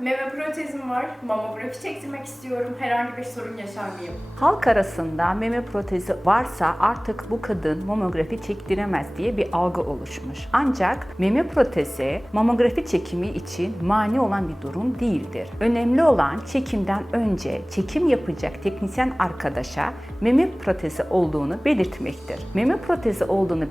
Meme protezim var. Mamografi çektirmek istiyorum. Herhangi bir sorun yaşar mıyım? Halk arasında meme protezi varsa artık bu kadın mamografi çektiremez diye bir algı oluşmuş. Ancak meme protezi mamografi çekimi için mani olan bir durum değildir. Önemli olan çekimden önce çekim yapacak teknisyen arkadaşa meme protezi olduğunu belirtmektir. Meme protezi olduğunu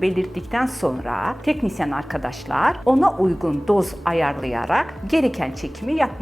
belirttikten sonra teknisyen arkadaşlar ona uygun doz ayarlayarak gereken çekimi yapmaktadır.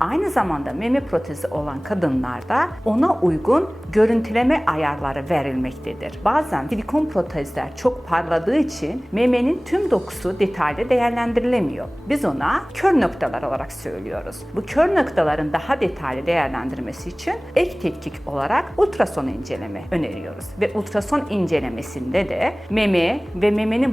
Aynı zamanda meme protezi olan kadınlarda ona uygun görüntüleme ayarları verilmektedir. Bazen silikon protezler çok parladığı için memenin tüm dokusu detaylı değerlendirilemiyor. Biz ona kör noktalar olarak söylüyoruz. Bu kör noktaların daha detaylı değerlendirmesi için ek tetkik olarak ultrason inceleme öneriyoruz. Ve ultrason incelemesinde de meme ve memenin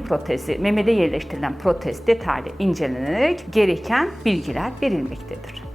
protezi, memede yerleştirilen protez detaylı incelenerek gereken bilgiler verilmektedir etmektedir.